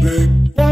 big.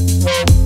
Thank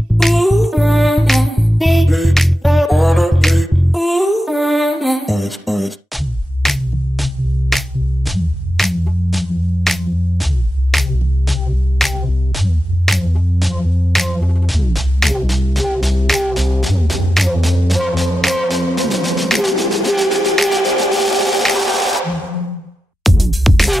Oh,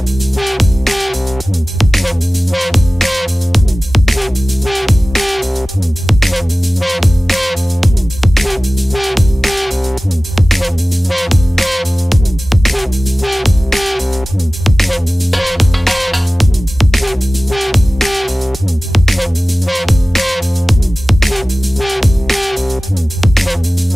oh,